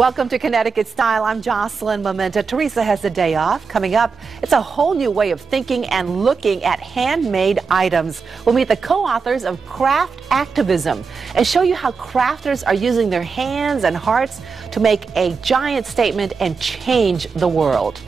Welcome to Connecticut Style. I'm Jocelyn Maminta. Teresa has a day off. Coming up, it's a whole new way of thinking and looking at handmade items. We'll meet the co-authors of Craft Activism and show you how crafters are using their hands and hearts to make a giant statement and change the world.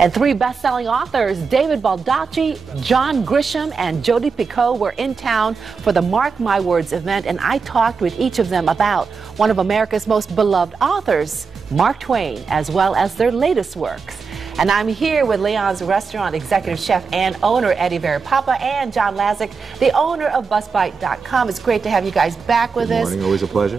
And three best-selling authors, David Baldacci, John Grisham, and Jodi Picoult, were in town for the Mark My Words event, and I talked with each of them about one of America's most beloved authors, Mark Twain, as well as their latest works. And I'm here with Leon's Restaurant executive chef and owner Eddie Veripapa and John Lazick, the owner of BuzzBite.com. It's great to have you guys back with Good us. morning, always a pleasure.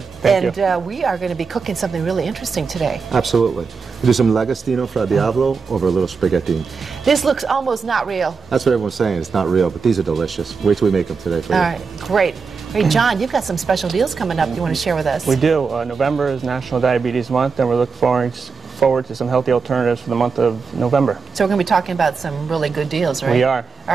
Thank and uh, we are going to be cooking something really interesting today. Absolutely. We do some Lagostino fra Diavolo over a little spaghetti. This looks almost not real. That's what everyone's saying. It's not real, but these are delicious. Wait till we make them today for All you. right, great. Hey, John, you've got some special deals coming up you want to share with us. We do. Uh, November is National Diabetes Month, and we're looking forward, forward to some healthy alternatives for the month of November. So we're going to be talking about some really good deals, right? We are. All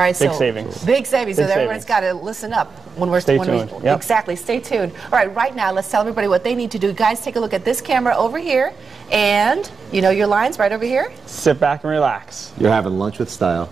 right, Big so savings. Big savings. Big so everyone's savings. got to listen up when we're Stay when tuned. We, Yep. Exactly. Stay tuned. All right, right now, let's tell everybody what they need to do. Guys, take a look at this camera over here, and you know your lines right over here. Sit back and relax. You're having lunch with style.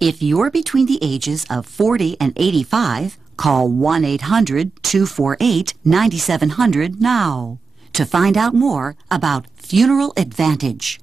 If you're between the ages of 40 and 85, call 1 800 248 9700 now to find out more about Funeral Advantage.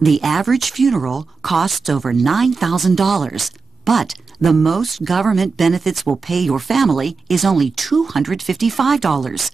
The average funeral costs over $9,000, but the most government benefits will pay your family is only $255,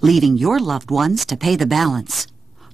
leaving your loved ones to pay the balance.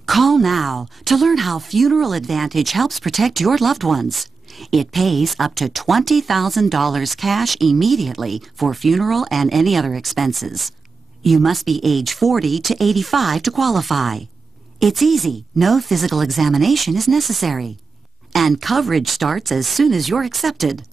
Call now to learn how Funeral Advantage helps protect your loved ones. It pays up to $20,000 cash immediately for funeral and any other expenses. You must be age 40 to 85 to qualify. It's easy. No physical examination is necessary. And coverage starts as soon as you're accepted.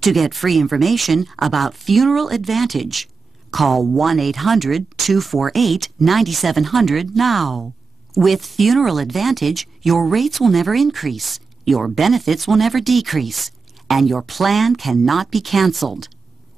To get free information about Funeral Advantage, call 1-800-248-9700 now. With Funeral Advantage, your rates will never increase, your benefits will never decrease, and your plan cannot be canceled.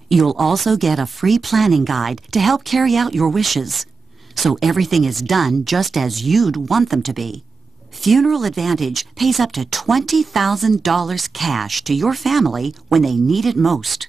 You'll also get a free planning guide to help carry out your wishes, so everything is done just as you'd want them to be. Funeral Advantage pays up to $20,000 cash to your family when they need it most.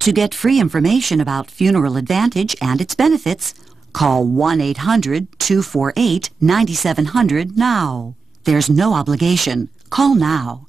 To get free information about Funeral Advantage and its benefits, call 1-800-248-9700 now. There's no obligation. Call now.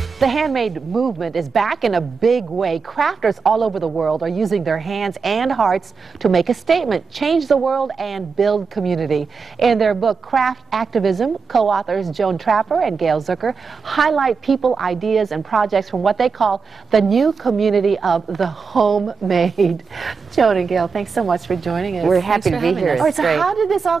The handmade movement is back in a big way. Crafters all over the world are using their hands and hearts to make a statement, change the world, and build community. In their book, Craft Activism, co-authors Joan Tapper and Gale Zucker highlight people, ideas, and projects from what they call the new community of the homemade. Joan and Gale, thanks so much for joining us. We're happy to be here. All right, so how did this all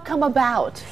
come about?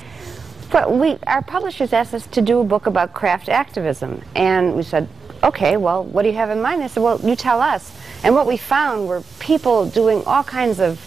But we, our publishers asked us to do a book about craft activism, and we said, okay, well, what do you have in mind? They said, well, you tell us. And what we found were people doing all kinds of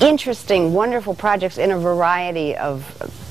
interesting, wonderful projects in a variety of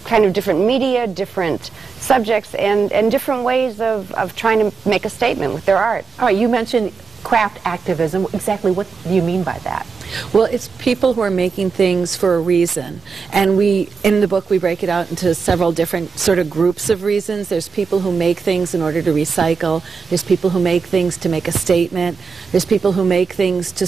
kind of different media, different subjects, and, and different ways of, of trying to make a statement with their art. All right, you mentioned craft activism. Exactly what do you mean by that? Well, it's people who are making things for a reason. And we, in the book, we break it out into several different sort of groups of reasons. There's people who make things in order to recycle. There's people who make things to make a statement. There's people who make things to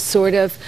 sort of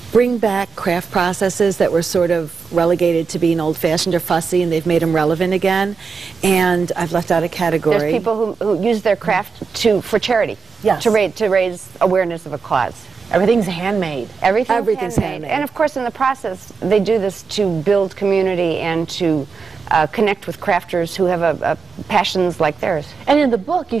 bring back craft processes that were sort of relegated to being old-fashioned or fussy, and they've made them relevant again. And I've left out a category. There's people who, who use their craft to, for charity, Yes. to, raise, to raise awareness of a cause. Everything's handmade. Everything's, Everything's handmade. handmade. And of course, in the process, they do this to build community and to uh, connect with crafters who have a, a passions like theirs. And in the book, you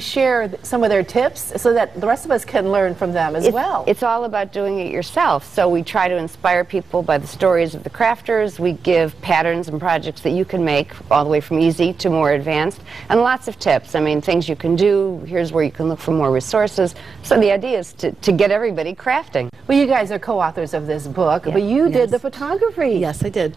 share some of their tips so that the rest of us can learn from them as It's- well. It's all about doing it yourself. So we try to inspire people by the stories of the crafters. We give patterns and projects that you can make all the way from easy to more advanced and lots of tips. I mean, things you can do. Here's where you can look for more resources. So the idea is to, to get everybody crafting. well, you guys are co-authors of this book, but you did the photography. Yes, I did.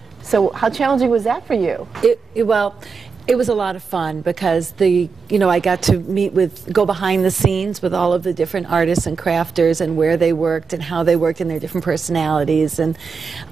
So how challenging was that for you? It, it- well, it was a lot of fun because the you know I got to meet with go behind the scenes with all of the different artists and crafters and where they worked and how they worked and their different personalities and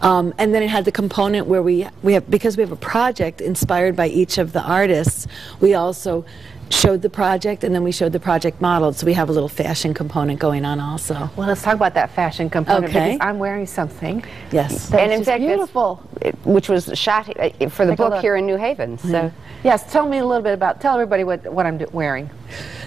um, and then it had the component where we we have because we have a project inspired by each of the artists. We also showed the project and then we showed the project model so we have a little fashion component going on also. Well, let's talk about that fashion component Okay. because I'm wearing something. Yes. That's and in fact, beautiful. it- which was shot uh, for the Take book here in New Haven. So. Yes, tell me a little bit about. Tell everybody what what I'm wearing.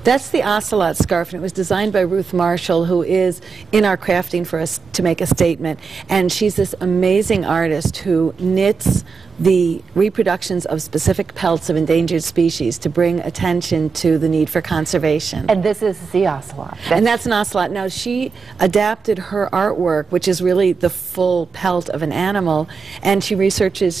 That's the ocelot scarf, and it was designed by Ruth Marshall, who is in our crafting for us to make a statement. And she's this amazing artist who knits the reproductions of specific pelts of endangered species to bring attention to the need for conservation. And this is the ocelot. and that's an ocelot. Now, she adapted her artwork, which is really the full pelt of an animal, and she researches,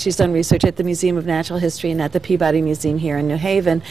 she's done research at the Museum of Natural History and at the Peabody Museum here in New Haven,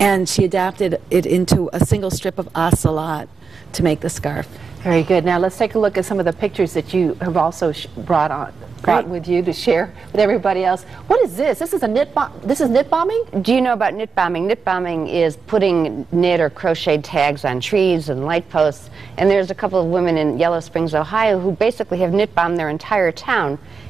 and she adapted it into a single strip of ocelot to make the scarf. Very good. Now let's take a look at some of the pictures that you have also sh- brought on, brought Great. with you to share with everybody else. What is this? This is a knit bomb. This is knit bombing. Do you know about knit bombing? Knit bombing is putting knit or crocheted tags on trees and light posts. And there's a couple of women in Yellow Springs, Ohio, who basically have knit bombed their entire town,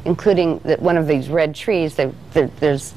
including the, one of these red trees. They, there, there's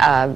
uh,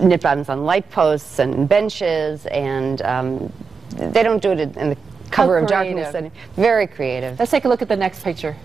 knit bombs on light posts and benches, and um, they don't do it in the cover of darkness. Very creative. Let's take a look at the next picture.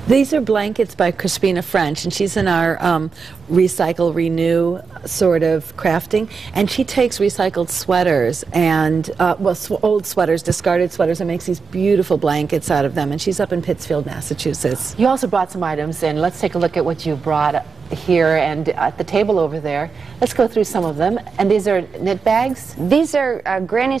These are blankets by Crispina French, and she's in our um, recycle, renew sort of crafting. And she takes recycled sweaters and, uh, well, sw- old sweaters, discarded sweaters, and makes these beautiful blankets out of them. And she's up in Pittsfield, Massachusetts. You also brought some items in. Let's take a look at what you brought here and at the table over there. Let's go through some of them. And these are knit bags. These are uh, granny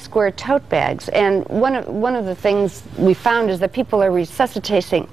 square tote bags, and one of, one of the things we found is that people are resuscitating,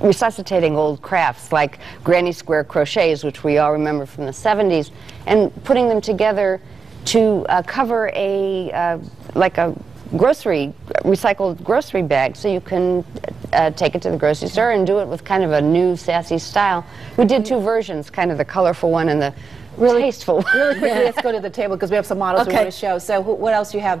resuscitating old crafts like granny square crochets, which we all remember from the 70s, and putting them together to uh, cover a, uh, like a grocery, recycled grocery bag, so you can uh, take it to the grocery store and do it with kind of a new sassy style. We did two versions, kind of the colorful one and the really tasteful. Really quickly, let's go to the table because we have some models we want to show. So wh- what else you have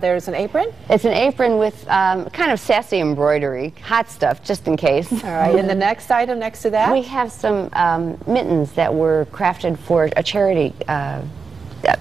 there is an apron. It's an apron with um, kind of sassy embroidery, hot stuff, just in case. All right. And the next item next to that. We have some um, mittens that were crafted for a charity, uh, uh,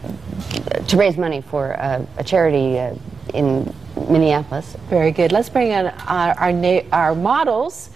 to raise money for uh, a charity uh, in Minneapolis. Very good. Let's bring in our our, our models.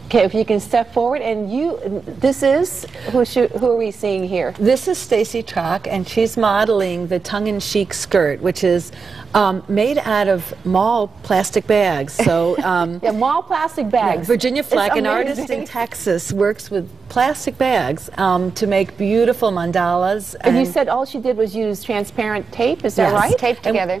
Okay, if you can step forward, and you. This is who should, who are we seeing here? This is Stacy Trock, and she's modeling the tongue-in-cheek skirt, which is um, made out of mall plastic bags. So um, Yeah, mall plastic bags. Virginia It's Flack, an artist in Texas, works with plastic bags um, to make beautiful mandalas. And you said all she did was use transparent tape. Is that Yes. right? Taped And together.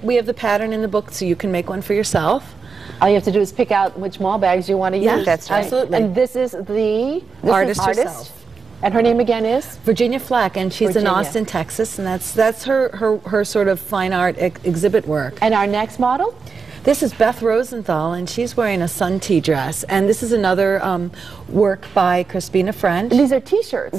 we have the pattern in the book, so you can make one for yourself. All you have to do is pick out which mall bags you want to Yes, use. that's right. absolutely. And this is the this Artist is artist. herself. And her name again is? Virginia Flack, and she's Virginia. in Austin, Texas, and that's that's her her, her sort of fine art ex- exhibit work. And our next model? This is Beth Rosenthal, and she's wearing a sun tea dress. And this is another um, work by Crispina French. These are T-shirts.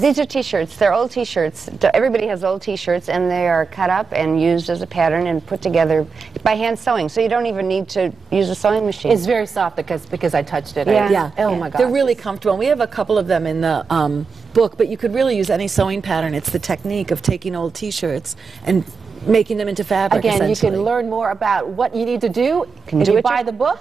These are t-shirts. They're old t-shirts. Everybody has old t-shirts, and they are cut up and used as a pattern and put together by hand sewing. So you don't even need to use a sewing machine. It's very soft because because I touched it. I- Yeah. Yeah. Oh my God. They're really comfortable. And we have a couple of them in the um, book, but you could really use any sewing pattern. It's the technique of taking old T-shirts and making them into fabric. Again, you can learn more about what you need to do. Can if do you it buy your- the book,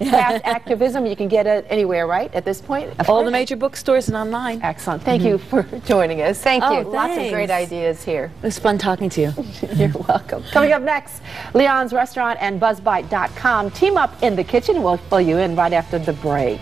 Craft Activism, you can get it anywhere, right? At this point. all the major bookstores and online. Excellent. Thank you mm-hmm. for joining us. Thank Oh, you. Lots of great ideas here. It was fun talking to you. You're welcome. Coming up next, Leon's Restaurant and BuzzBite.com team up in the kitchen. We'll fill you in right after the break.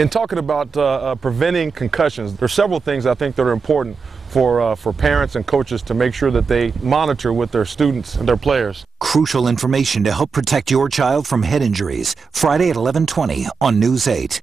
In talking about uh, uh, preventing concussions, there are several things I think that are important for, uh, for parents and coaches to make sure that they monitor with their students and their players. Crucial information to help protect your child from head injuries. Friday at 11:20 on News 8.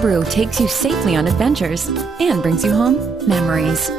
Subaru takes you safely on adventures and brings you home memories.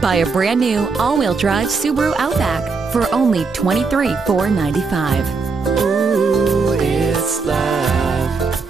Buy a brand new all-wheel drive Subaru Outback for only $23,495. Ooh, it's love.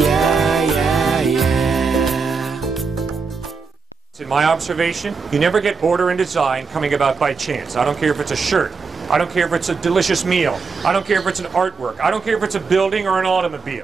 Yeah, yeah, yeah. In my observation, you never get order and design coming about by chance. I don't care if it's a shirt. I don't care if it's a delicious meal. I don't care if it's an artwork. I don't care if it's a building or an automobile.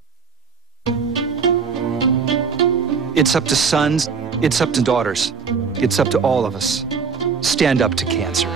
It's up to sons, it's up to daughters, it's up to all of us. Stand up to cancer.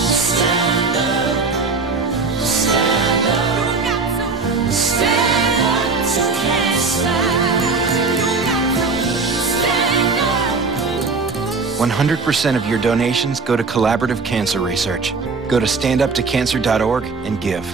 Stand up. 100% of your donations go to collaborative cancer research. Go to standuptocancer.org and give.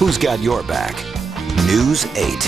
Who's got your back? News 8.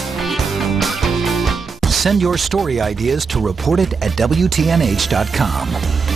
Send your story ideas to report it at WTNH.com.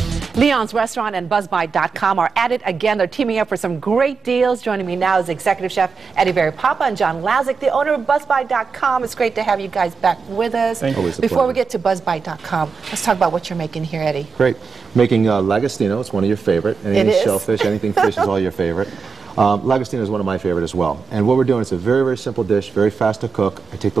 Leon's Restaurant and BuzzBite.com are at it again. They're teaming up for some great deals. Joining me now is Executive Chef Eddie Barry Papa and John Lazick, the owner of BuzzBite.com. It's great to have you guys back with us. Thank you. Before we get to BuzzBite.com, let's talk about what you're making here, Eddie. Great. Making uh, Lagostino. It's one of your favorite. Anything shellfish, anything fish is all your favorite. Um, Lagostino is one of my favorite as well. And what we're doing, it's a very, very simple dish, very fast to cook. I take the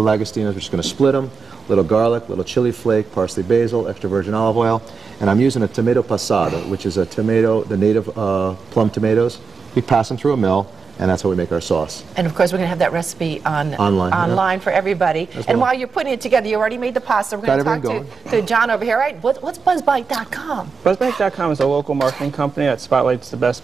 Lagostinos, we're just going to split them, little garlic, little chili flake, parsley basil, extra virgin olive oil, and I'm using a tomato passata, which is a tomato, the native uh, plum tomatoes. We pass them through a mill, and that's how we make our sauce. And of course, we're going to have that recipe on Online, yeah. for everybody. As And well. while you're putting it together, you already made the pasta. We're Got going to talk to, to John over here. Right? What, what's BuzzBite.com? BuzzBank.com is a local marketing company that spotlights the best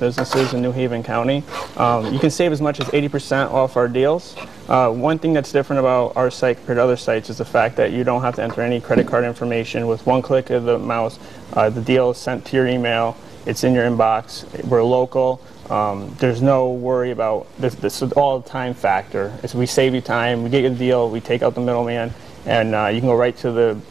businesses in New Haven County. Um, you can save as much as 80% off our deals. Uh, one thing that's different about our site compared to other sites is the fact that you don't have to enter any credit card information. With one click of the mouse, uh, the deal is sent to your email. It's in your inbox. We're local. Um, there's no worry about this. This is all time factor. It's we save you time. We get you the deal. We take out the middleman, and uh, you can go right to the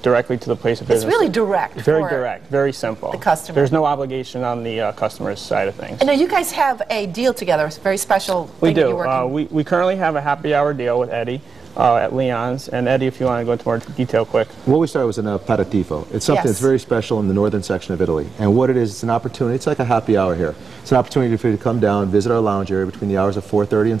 directly to the place of business. It's really direct. Very direct, very simple. the customer. There's no obligation on the uh, customer's side of things. And now you guys have a deal together. It's a very special We do. Uh, we, we currently have a happy hour deal with Eddie uh, at Leon's. And Eddie, if you want to go into more detail quick. What we started was an aperitivo. It's something Yes. that's very special in the northern section of Italy. And what it is, it's an opportunity. It's like a happy hour here. It's an opportunity for you to come down, visit our lounge area between the hours of 4:30 and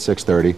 6:30,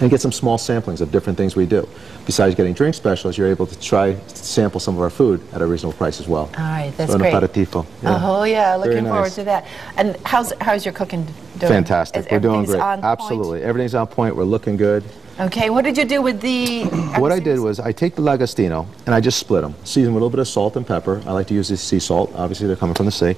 and get some small samplings of different things we do. Besides getting drink specials, you're able to try to sample some of our food at a reasonable price as well. All right, that's so an great. aperitivo. yeah. Oh yeah, Very looking forward to that. And how's how's your cooking doing? Fantastic. Is We're doing great. on point? Absolutely. Everything's on point. We're looking good. Okay, what did you do with the? What I did was I take the Lagostino and I just split them, season with a little bit of salt and pepper. I like to use this sea salt. Obviously, they're coming from the sea.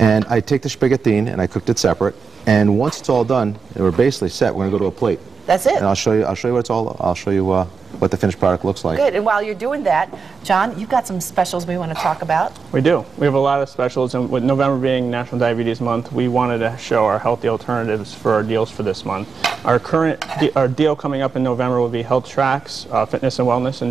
And I take the spaghettine and I cooked it separate. And once it's all done, and we're basically set, we're going to go to a plate. That's it. And I'll show you. I'll show you what it's all. I'll show you uh, what the finished product looks like. Good. And while you're doing that, John, you've got some specials we want to talk about. We do. We have a lot of specials, and with November being National Diabetes Month, we wanted to show our healthy alternatives for our deals for this month. Our current our deal coming up in November will be Health Tracks uh, Fitness and Wellness in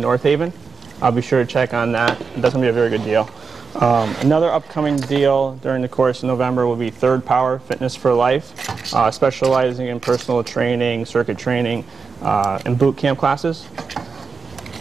North Haven. I'll be sure to check on that. That's going to be a very good deal. Um, another upcoming deal during the course of November will be Third Power Fitness for Life, uh, specializing in personal training, circuit training, uh, and boot camp classes.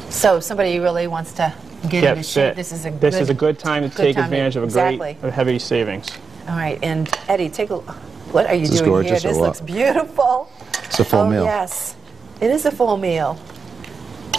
So somebody really wants to get Get into shape, this is a this good, is a good time to good take time to- advantage of a exactly. great, a heavy savings. All right, and Eddie, take a. look. What are you This doing here? This looks beautiful. It's a full oh, meal. Yes, it is a full meal.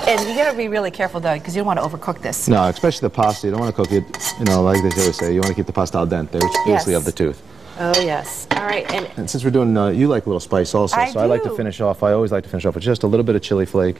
And you got to be really careful though, because you don't want to overcook this. No, especially the pasta. You don't want to cook it. You know, like they always say, you want to keep the pasta al dente, which is basically Yes. of the tooth. Oh yes. All right, and And since we're doing, uh, you like a little spice also, I so I like to finish off. I always like to finish off with just a little bit of chili flake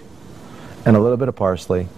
and a little bit of parsley.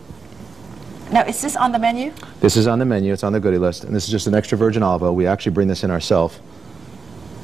now is this on the menu? This is on the menu. It's on the goodie list, and this is just an extra virgin olive oil. We actually bring this in ourselves.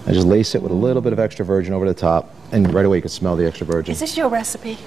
I just lace it with a little bit of extra virgin over the top. and right away you can smell the extra virgin. Is this your recipe?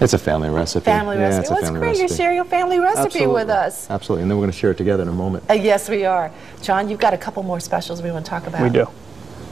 It's a family recipe. Family yeah, recipe. It's a well, it's family great. recipe. You're sharing your family recipe Absolutely. with us. Absolutely, and then we're going to share it together in a moment. Uh, yes, we are. John, you've got a couple more specials we want to talk about. We do.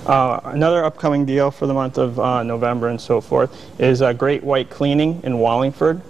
Uh, another upcoming deal for the month of uh, November and so forth is uh, Great White Cleaning in Wallingford,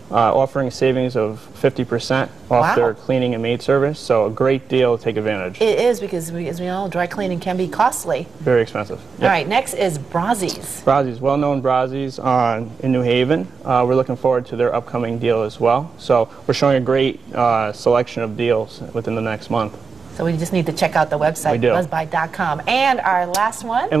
uh, offering savings of 50% off Wow. their cleaning and maid service. So a great deal to take advantage. It is because, we, as we all know, dry cleaning can be costly. Very expensive. All right, next is Brazzi's. Brazzi's, well-known Brazzi's uh, in New Haven. Uh, we're looking forward to their upcoming deal as well. So we're showing a great uh, selection of deals within the next month. So we just need to check out the website, We buzzbite.com. And our last one. And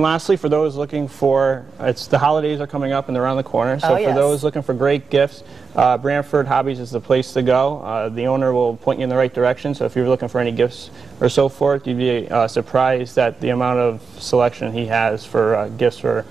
lastly, for those looking for, it's the holidays are coming up and they're around the corner. So Oh, for those looking for great gifts, uh, Branford Hobbies is the place to go. Uh, the owner will point you in the right direction. So if you're looking for any gifts or so forth, you'd be uh, surprised at the amount of selection he has for uh, gifts for,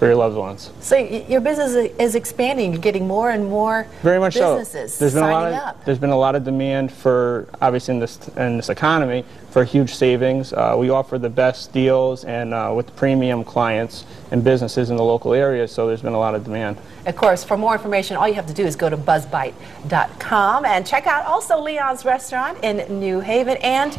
for your loved ones. So y- your business is expanding. You're getting more and more Very much businesses so. There's been a signing lot of, up. There's been a lot of demand for, obviously in this in this economy, for huge savings. Uh, we offer the best deals and uh, with premium clients and businesses in the local area. So there's been a lot of demand. Of course, for more information, all you have to do is go to buzzbite.com and check out also Leon's Restaurant in New Haven and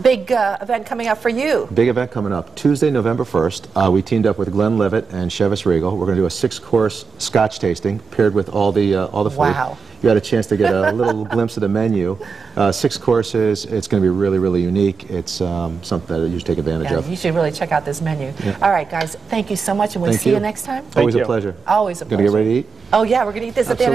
big uh, event coming up for you. Big event coming up Tuesday, November 1st. Uh, we teamed up with Glenlivet and Chivas Regal. We're going to do a six-course Scotch tasting paired with all the uh, all the food. Wow. You had a chance to get a little glimpse of the menu. Uh, six courses. It's going to be really, really unique. It's um, something that you should take advantage Yeah, of. you should really check out this menu. Yeah. All right, guys, thank you so much, and we'll Thank see you. you. next time. Always a pleasure. Always a pleasure. Gonna get ready to eat? Oh, yeah, we're going to eat this at the end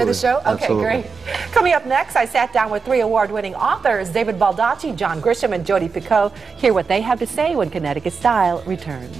of the show? Okay, Absolutely. great. Coming up next, I sat down with three award winning authors David Baldacci, John Grisham, and Jodi Picoult. Hear what they have to say when Connecticut Style returns.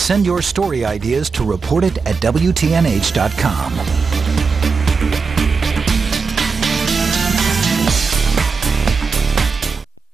Send your story ideas to report it at WTNH.com.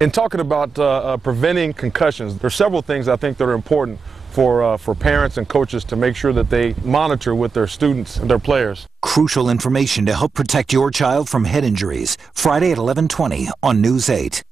In talking about uh, uh, preventing concussions, there are several things I think that are important for, uh, for parents and coaches to make sure that they monitor with their students and their players. Crucial information to help protect your child from head injuries. Friday at 11:20 on News 8.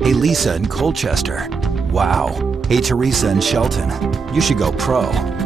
Hey Lisa in Colchester. Wow. Hey Teresa and Shelton. You should go pro.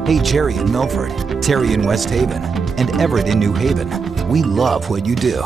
Hey Jerry in Milford, Terry in West Haven, and Everett in New Haven. We love what you do.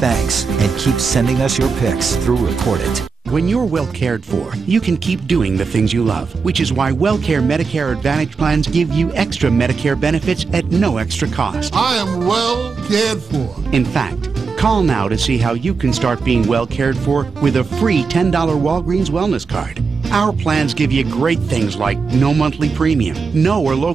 Thanks, and keep sending us your pics through Report It. When you're well cared for, you can keep doing the things you love, which is why WellCare Medicare Advantage plans give you extra Medicare benefits at no extra cost. I am well cared for. In fact, call now to see how you can start being well cared for with a free $10 Walgreens Wellness Card. Our plans give you great things like no monthly premium, no or low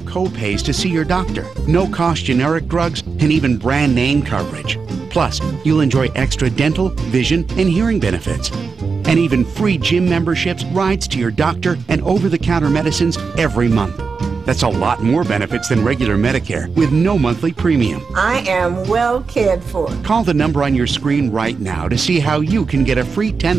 copays to see your doctor, no cost generic drugs, and even brand name coverage. Plus, you'll enjoy extra dental, vision, and hearing benefits. And even free gym memberships, rides to your doctor, and over the counter medicines every month. That's a lot more benefits than regular Medicare with no monthly premium. I am well cared for. Call the number on your screen right now to see how you can get a free $10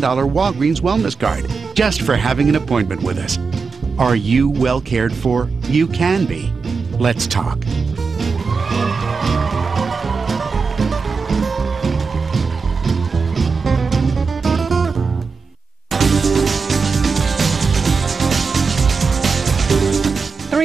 Walgreens Wellness Card just for having an appointment with us. Are you well cared for? You can be. Let's talk.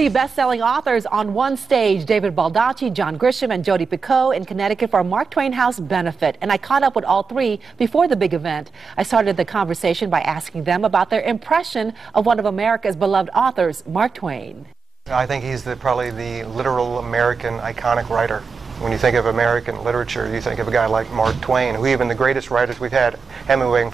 Three best-selling authors on one stage, David Baldacci, John Grisham, and Jodi Picoult in Connecticut for a Mark Twain House benefit. And I caught up with all three before the big event. I started the conversation by asking them about their impression of one of America's beloved authors, Mark Twain. I think he's the, probably the literal American iconic writer. When you think of American literature, you think of a guy like Mark Twain, who even the greatest writers we've had, Hemingway and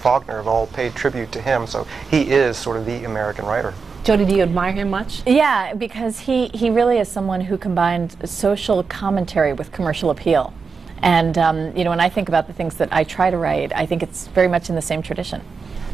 Faulkner, have all paid tribute to him. So he is sort of the American writer. Jodi, do you admire him much? Yeah, because he, he really is someone who combined social commentary with commercial appeal. And, um, you know, when I think about the things that I try to write, I think it's very much in the same tradition.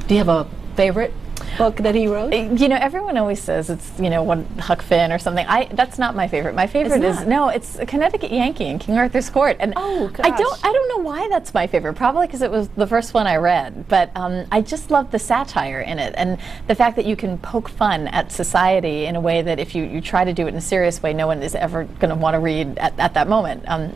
Do you have a favorite book that he wrote? You know, everyone always says it's you know one Huck Finn or something. I that's not my favorite. My favorite is not? no, it's a Connecticut Yankee in King Arthur's Court. And Oh, I don't I don't know why that's my favorite. Probably because it was the first one I read. But um, I just love the satire in it and the fact that you can poke fun at society in a way that if you, you try to do it in a serious way, no one is ever going to want to read at, at that moment. Um,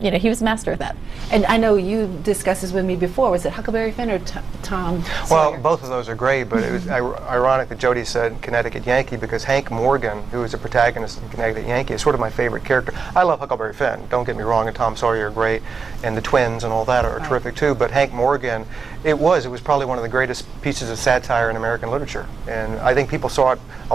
you know, he was a master of that. And I know you discussed this with me before. Was it Huckleberry Finn or T- Tom? Well, both of those are great, but it was ir- ironic that Jodi said Connecticut Yankee because Hank Morgan, who is a protagonist in Connecticut Yankee, is sort of my favorite character. I love Huckleberry Finn, don't get me wrong, and Tom Sawyer are great, and the twins and all that are terrific too, but Hank Morgan, it was, it was probably one of the greatest pieces of satire in American literature. And I think people saw it, a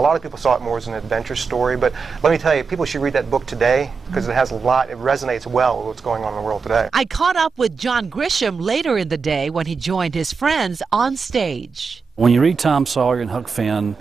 lot of people saw it more as an adventure story, but let me tell you, people should read that book today because it has a lot, it resonates well with what's going on in the world today. I caught up with John Grisham later in the day when he joined his friends on stage. When you read Tom Sawyer and Huck Finn,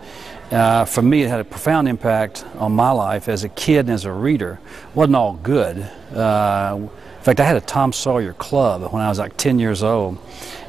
uh, for me, it had a profound impact on my life as a kid and as a reader. It wasn't all good. Uh, in fact, I had a Tom Sawyer club when I was like 10 years old,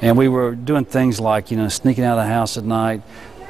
and we were doing things like, you know, sneaking out of the house at night,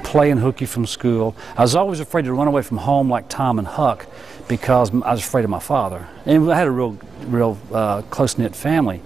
playing hooky from school. I was always afraid to run away from home like Tom and Huck because I was afraid of my father. And I had a real, real uh, close knit family.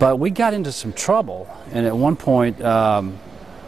But we got into some trouble, and at one point, um,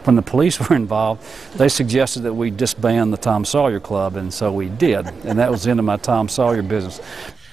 when the police were involved, they suggested that we disband the Tom Sawyer Club, and so we did. And that was the end of my Tom Sawyer business.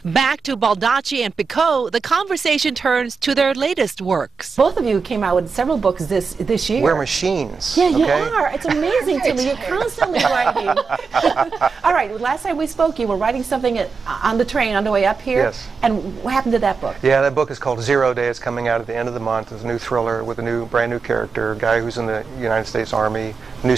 Back to Baldacci and Picoult, the conversation turns to their latest works. Both of you came out with several books this this year. We're machines. Yeah, you are. It's amazing to me. You're constantly writing. All right. Last time we spoke, you were writing something at, on the train on the way up here. Yes. And what happened to that book? Yeah, that book is called Zero Day. It's coming out at the end of the month. It's a new thriller with a new, brand new character, a guy who's in the United States Army. New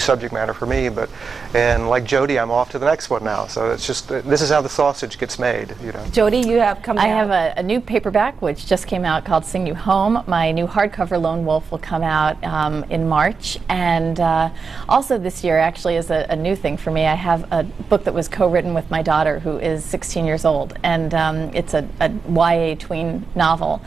subject matter for me, but and like Jodi, I'm off to the next one now. So it's just this is how the sausage gets made, you know. Jodi, you have come. I have a, a new paperback which just came out called Sing You Home. My new hardcover Lone Wolf will come out um, in March. And uh, also this year, actually, is a, a new thing for me. I have a book that was co written with my daughter, who is 16 years old. And um, it's a, a YA tween novel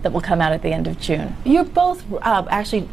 that will come out at the end of June. You're both uh, actually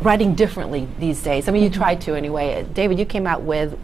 writing differently these days. I mean, you tried to anyway. David, you came out with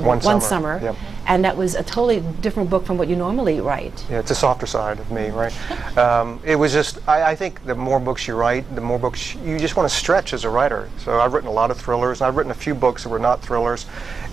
One Summer, summer yep. and that was a totally different book from what you normally write. Yeah, it's a softer side of me, right? Um, it was just, I, I think the more books you write, the more books you just want to stretch as a writer. So I've written a lot of thrillers, and I've written a few books that were not thrillers,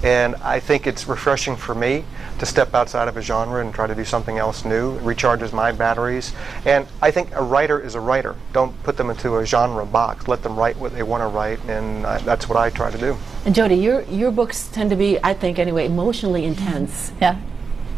and I think it's refreshing for me to step outside of a genre and try to do something else new. It recharges my batteries, and I think a writer is a writer. Don't put them into a genre box. Let them write what they want to write, and uh, that's what I try to do. And Jodi, your your books tend to be, I think anyway, emotionally intense. Yeah.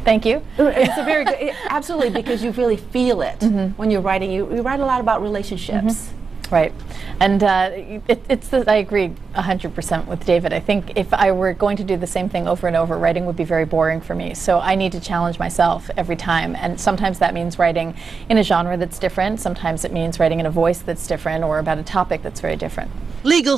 Thank you. Uh, it's a very good, absolutely, because you really feel it mm-hmm. when you're writing. You, you write a lot about relationships. Mm-hmm. Right. And uh, it, it's the, I agree 100% with David. I think if I were going to do the same thing over and over, writing would be very boring for me. So I need to challenge myself every time. And sometimes that means writing in a genre that's different. Sometimes it means writing in a voice that's different or about a topic that's very different. Legal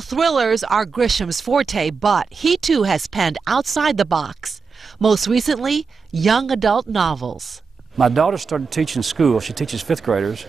thrillers are Grisham's forte, but he too has penned outside the box. Most recently, young adult novels. My daughter started teaching school. She teaches fifth graders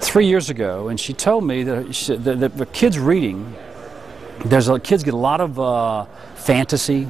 three years ago, and she told me that, she, that, that the kids reading, there's a, kids get a lot of uh, fantasy,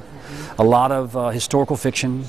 a lot of uh, historical fiction,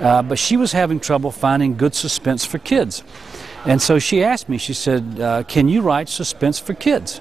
uh, but she was having trouble finding good suspense for kids. And so she asked me, she said, uh, Can you write suspense for kids?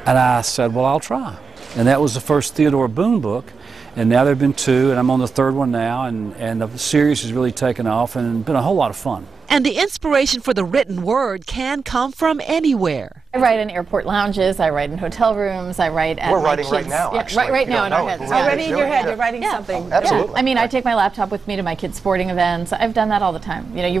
And I said, Well, I'll try. And that was the first Theodore Boone book. And now there have been two, and I'm on the third one now, and, and the series has really taken off and been a whole lot of fun. And the inspiration for the written word can come from anywhere. I write in airport lounges, I write in hotel rooms, I write at We're my writing right now, Yeah, actually. right, right now in our know heads. Already in your head, it. you're writing Yeah. something. Absolutely. I mean, I take my laptop with me to my kids' sporting events. I've done that all the time. You know, you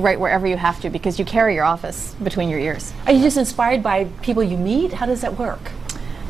write wherever you have to because you carry your office between your ears. Are you just inspired by people you meet? How does that work?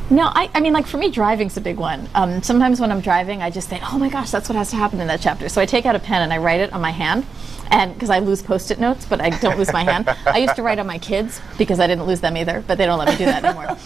No, I, I mean, like for me, driving's a big one. Um, sometimes when I'm driving, I just think, oh my gosh, that's what has to happen in that chapter. So I take out a pen and I write it on my hand. And because I lose post-it notes, but I don't lose my hand. I used to write on my kids because I didn't lose them either, but they don't let me do that anymore.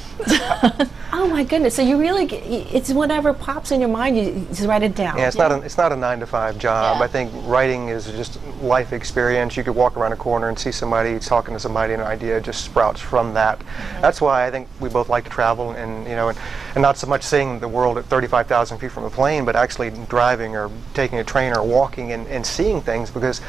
Oh my goodness! So you really, it's whatever pops in your mind, you just write it down. Yeah, it's not a, it's not a nine to five job. I think writing is just life experience. You could walk around a corner and see somebody talking to somebody, and an idea just sprouts from that. Mm-hmm. That's why I think we both like to travel, and you know, and, and not so much seeing the world at 35,000 feet from a plane, but actually driving or taking a train or walking and, and seeing things. Because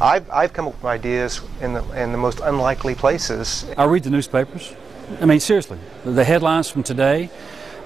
I've, I've come up with ideas in the in the most unlikely places. I read the newspapers. I mean, seriously, the headlines from today.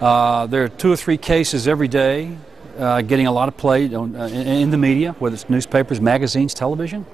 Uh, there are two or three cases every day uh, getting a lot of play on, uh, in, the media, whether it's newspapers, magazines, television.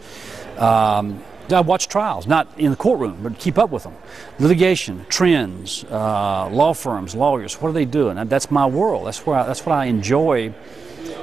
Um, I watch trials, not in the courtroom, but keep up with them. Litigation, trends, uh, law firms, lawyers, what are they doing? And that's my world. That's, where I, that's what I enjoy.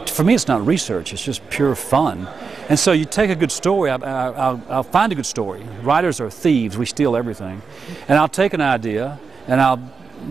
For me, it's not research, it's just pure fun. And so you take a good story, I, I, I'll, I'll find a good story. Writers are thieves, we steal everything. And I'll take an idea and I'll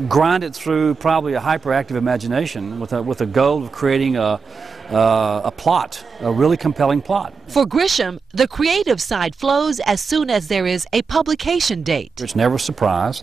grind it through probably a hyperactive imagination with a, with a goal of creating a, uh, a plot, a really compelling plot. For Grisham, the creative side flows as soon as there is a publication date. It's never a surprise.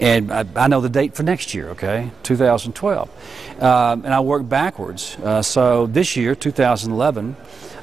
And I, I know the date for next year, okay, 2012. Um, and I work backwards. Uh, so this year, 2011,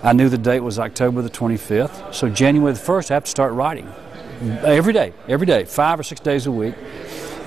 I knew the date was October the 25th. So January the 1st, I have to start writing. Every day, every day, five or six days a week.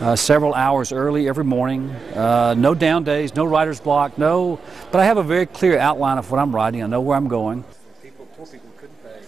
Uh, several hours early every morning. Uh, no down days, no writer's block, no. But I have a very clear outline of what I'm writing. I know where I'm going. People, poor people couldn't pay,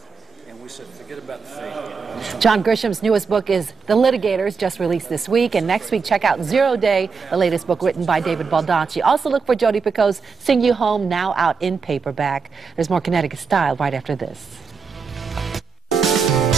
and we said, forget about the fee. John Grisham's newest book is The Litigators, just released this week. And next week, check out Zero Day, the latest book written by David Baldacci. Also, look for Jodi Picoult's Sing You Home, now out in paperback. There's more Connecticut style right after this.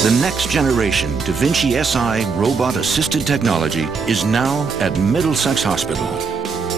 The next generation Da Vinci SI robot assisted technology is now at Middlesex Hospital,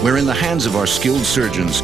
where in the hands of our skilled surgeons,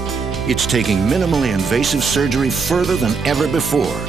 it's taking minimally invasive surgery further than ever before,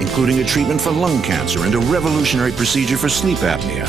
including a treatment for lung cancer and a revolutionary procedure for sleep apnea.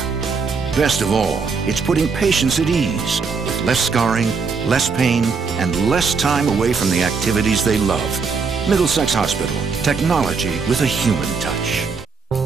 Best of all, it's putting patients at ease with less scarring, less pain, and less time away from the activities they love. Middlesex Hospital, technology with a human touch.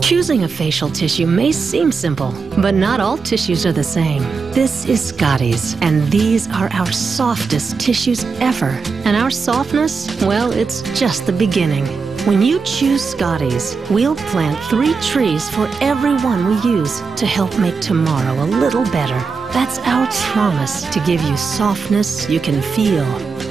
Choosing a facial tissue may seem simple, but not all tissues are the same. This is Scotties, and these are our softest tissues ever. And our softness, well, it's just the beginning. When you choose Scotties, we'll plant three trees for every one we use to help make tomorrow a little better. That's our promise to give you softness you can feel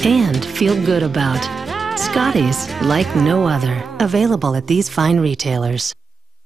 and feel good about. Scotties, like no other. Available at these fine retailers.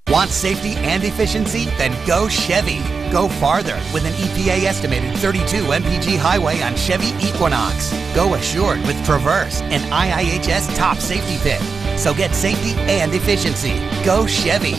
Want safety and efficiency? Then go Chevy. Go farther with an EPA estimated 32 mpg highway on Chevy Equinox. Go assured with Traverse, an IIHS top safety pick. So get safety and efficiency. Go Chevy.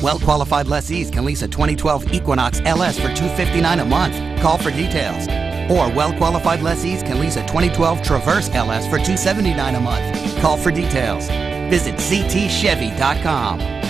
Well qualified lessees can lease a 2012 Equinox LS for 259 a month. Call for details. Or well qualified lessees can lease a 2012 Traverse LS for 279 a month. Call for details. Visit ctchevy.com.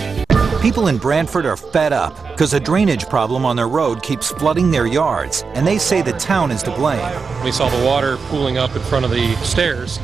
People in Branford are fed up because a drainage problem on their road keeps flooding their yards, and they say the town is to blame. We saw the water pooling up in front of the stairs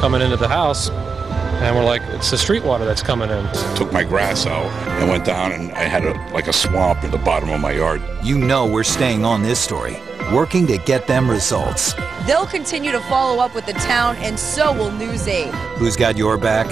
coming into the house, and we're like, it's the street water that's coming in. Took my grass out and went down, and I had a, like a swamp at the bottom of my yard. You know we're staying on this story, working to get them results. They'll continue to follow up with the town, and so will News 8. Who's got your back?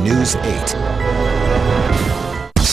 News 8.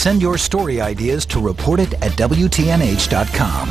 Send your story ideas to report it at WTNH.com.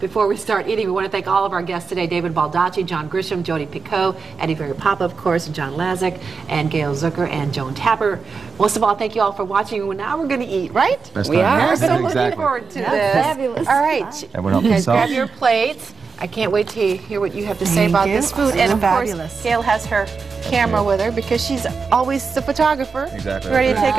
Before we start eating, we want to thank all of our guests today David Baldacci, John Grisham, Jodi Picoult, Eddie Papa, of course, and John Lazick, and Gale Zucker, and Joan Tapper. Most of all, thank you all for watching. Well, now we're going to eat, right? Best we time are. ever. So looking forward to Yeah, this. fabulous. All right. Everyone help You guys themselves. grab your plates. I can't wait to hear what you have to say Thank about you. this food. This And of fabulous. course, Gale has her camera with her because she's always the photographer. Exactly. Ready to take a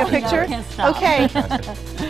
Yeah. picture? Can't stop. Okay.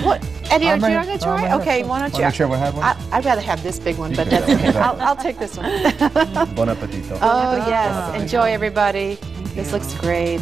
what? Eddie, I'm are you ready. going to try? Okay, why don't you? Wanna make sure we have one? I, I'd rather have this big one, You but that's okay. I'll, I'll take this one. Bon appetito. Oh, yes. Enjoy, everybody. This looks great.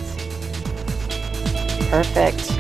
Perfect.